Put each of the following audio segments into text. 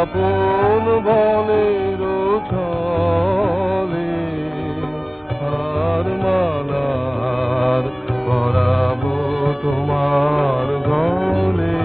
আপন বলের ছলে হার মানার ভরাবো তোমার গলে।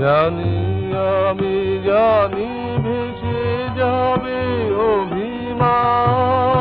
জানি আমি জানি ভেসে যাবে অভিমান।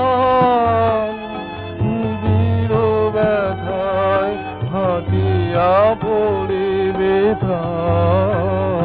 প্রাণ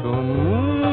শূন্য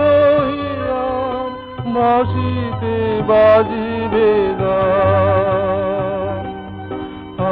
বাসিতে বাজিবে গান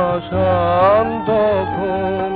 আশান তখন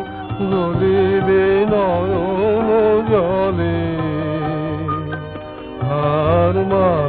গলিবে নয়ন জলে। হার মানার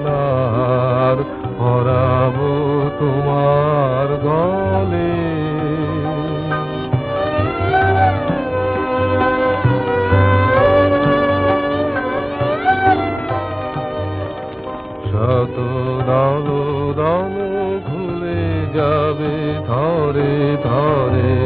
যাবে ধরে ধরে।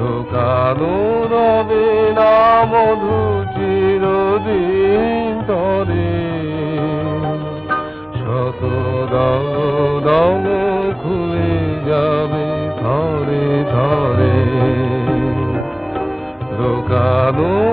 দোকানো রবে না মধু চিরদিন তরে শত দল ঘুরে যাবে ধরে ধরে। দোকানো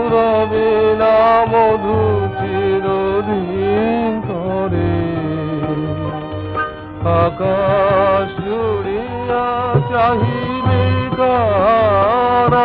আকাশ জুড়িয়া চাহিবে কারাকি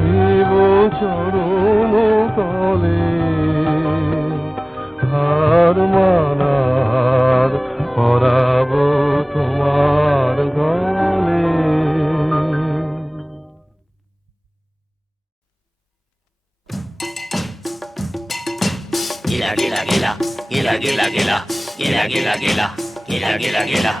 गेला गेला गेला. गेला गेला गेला. गेला गेला गेला. गेला गेला गेला.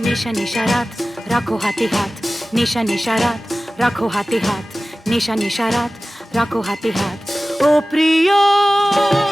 निशा निशारात राखो हाती हात. निशा निशारात राखो हाती हात. निशा निशारात राखो हाती हात. ओ प्रिया!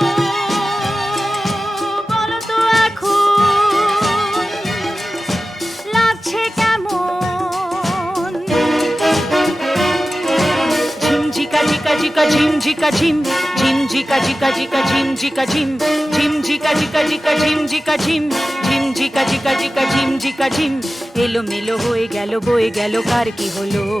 ঝিকা ঝিকা ঝিমঝিকা ঝিম ঝিমঝিকা ঝিকা ঝিকা ঝিমঝিকা ঝিম ঝিমঝিকা ঝিকা ঝিকা ঝিমঝিকা ঝিম ঝিমঝিকা ঝিকা ঝিকা ঝিমঝিকা ঝিম এলো মেলো হয়ে গেল, বয়ে গেল, কার কি হলো?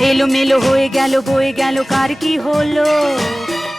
এলো মেলো হয়ে গেল, বয়ে গেল, কার কি হলো?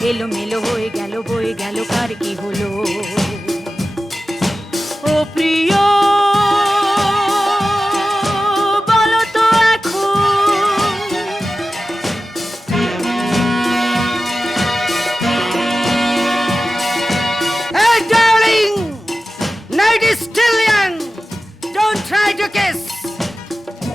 এলো মেলো হয়ে গেল, বয়ে গেল, কার কি হলো? ও প্রিয়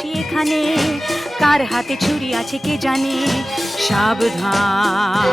হাসি এখানে? কার হাতে ছুরি আছে কে জানে? সাবধান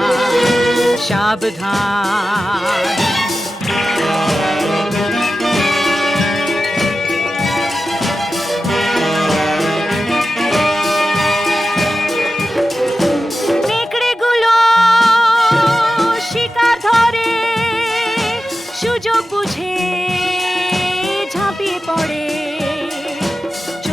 সাবধান।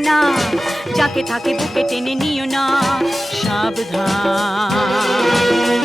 না। যাকে থাকে বুকে টেনে নিও না। সাবধান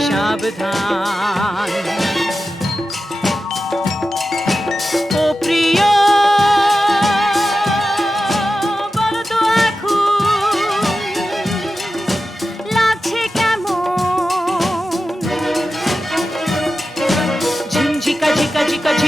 সাবধান।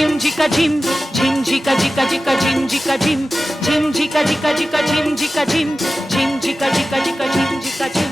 jim jika jim jim jika jika jika jim jika jim jim jika jika jika jim jika jim jim jika jika jika jim jika jim.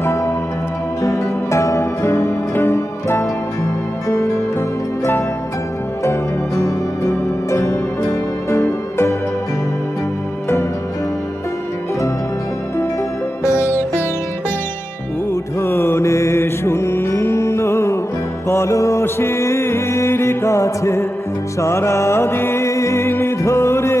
সারাদিন ধরে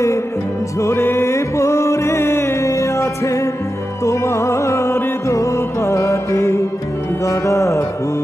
ঝরে পড়ে আছে তোমার দোপাটি গাঁদা ফুল।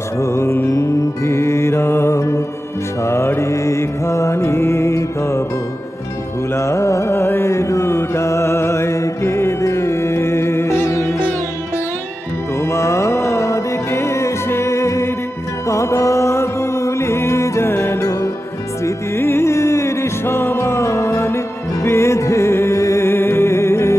বাসন্তীরাম সা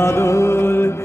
Sadul,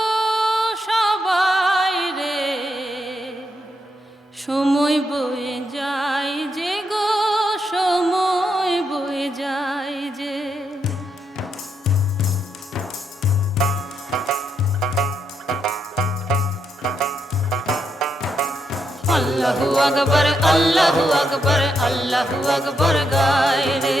আকবার আল্লাহু আকবর আল্লাহু আকবর গায় রে।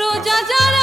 রোজা যারা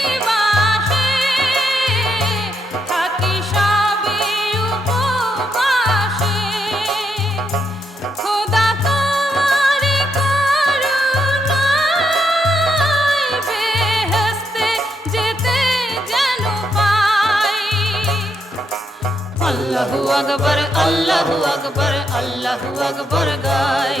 আল্লাহু আকবর আল্লাহু আকবর আল্লাহু আকবর গায়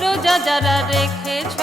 রোজা যারা রেখেছ,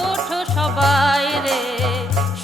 ওঠো সবাই রে।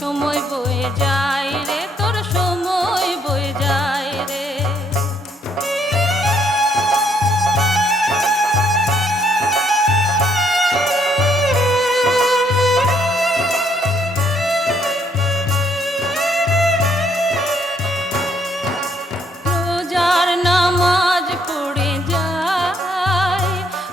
সময় বয়ে যায় রে।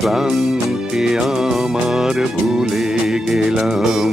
ক্লান্তি আমার ভুলে গেলাম।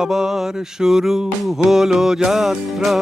আবার শুরু হলো যাত্রা।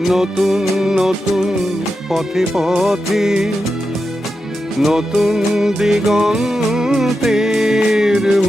নতুন নতুন পথে পথে নতুন দিগন্তের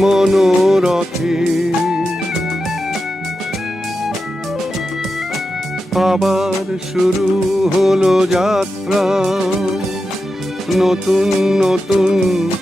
মনোরথে। আবার শুরু হলো যাত্রা নতুন নতুন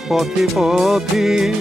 পথে পথে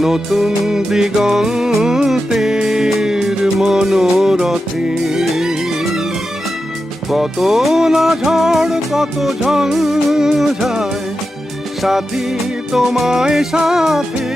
নতুন দিগন্তের মনোরথে। কত না ঝড়, কত ঝঞ্ঝায়। সাথী তোমায় সাথে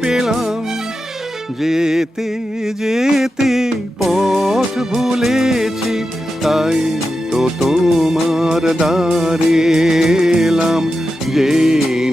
পেলাম। যেতে যেতে পথ ভুলেছি, তাই তো তোমার দ্বারে এলাম। যে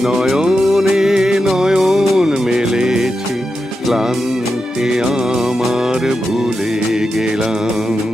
নয়নে নয়ন মেলেছি, ক্লান্তি আমার ভুলে গেলাম।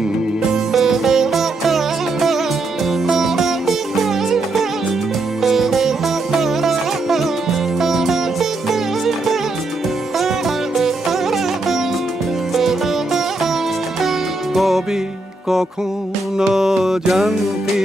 কখন জানতে?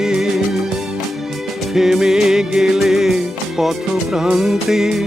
থেমে গেলে পথ প্রান্তে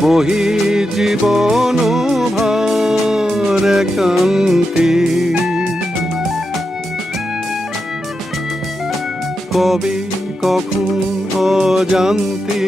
বহি জীবন ভার কবে কখন অজান্তে?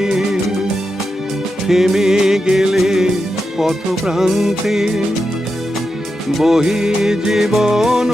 থেমে গেলে পথ প্রান্তে বহি জীবন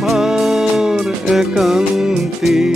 ভার একান্তে।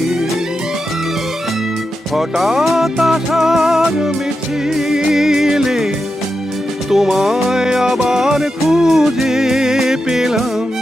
হঠাৎ আসার মিছিলে তোমায় আবার খুঁজে পেলাম।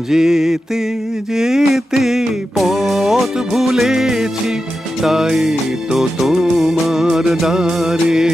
যেতে যেতে পথ ভুলেছি, তাই তো তোমার দ্বারে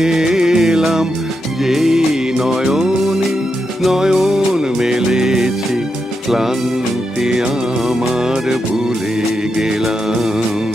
এলাম। যেই নয়নে নয়ন ক্লান্তি আমার ভুলে গেলাম।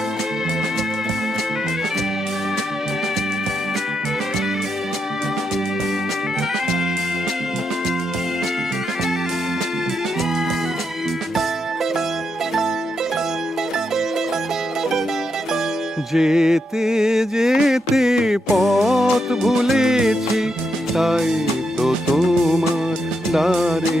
যেতে যেতে পথ ভুলেছি, তাই তো তোমার দ্বারে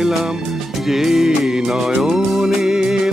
এলাম। যে নয়নে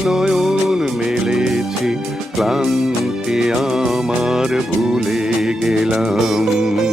নয়ন মেলেছি, ক্লান্তি আমার ভুলে গেলাম।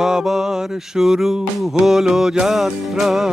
আবার শুরু হলো যাত্রা।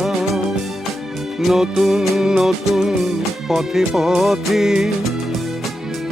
নতুন নতুন পথে পথে,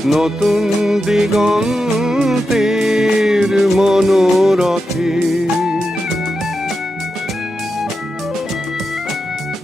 নতুন দিগন্তের মনোরথে।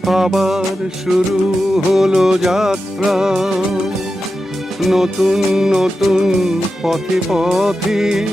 আবার শুরু হলো যাত্রা। নতুন নতুন পথে পথে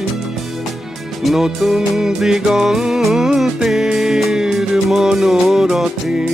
নতুন দিগন্তের মনোরথে।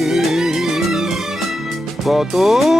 কত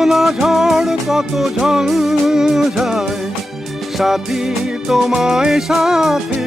না ঝড়, কত ঝঞ্ঝায় সাথী তোমায় সাথে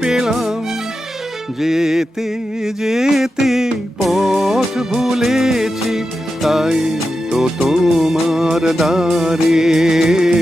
পেলাম। যেতে যেতে পথ ভুলেছি, তাই তো তোমার দ্বারে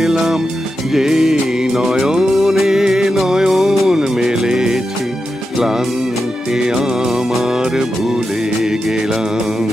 এলাম। যেই নয়নে নয়ন মেলেছি ক্লান্তি আমার ভুলে গেলাম।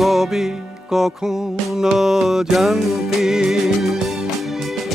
কবে কখন জানতে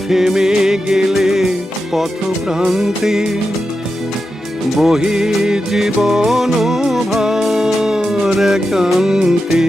থেমে গেলে পথ প্রান্তে বহি জীবন ভার একান্তে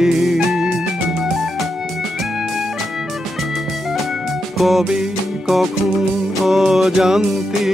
কবে, কখন অজান্তে,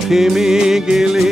থেমে গেলে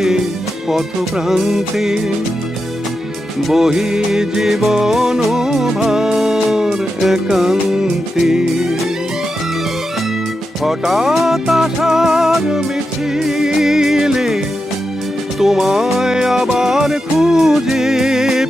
পথ প্রান্তে বহি জীবন ভার একান্তে হঠাৎ আসার মিছিলে তোমায় আবার খুঁজে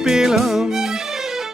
পেলাম।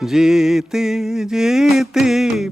যেতে যেতে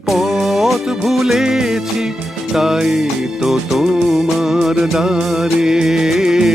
পথ ভুলেছি, তাই তো তোমার দ্বারে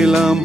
এলাম।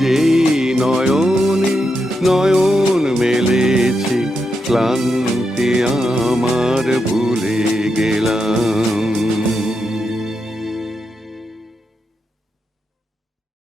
যেই নয়নে নয়ন মেলেছি, ক্লান্তি আমার ভুলে গেলাম।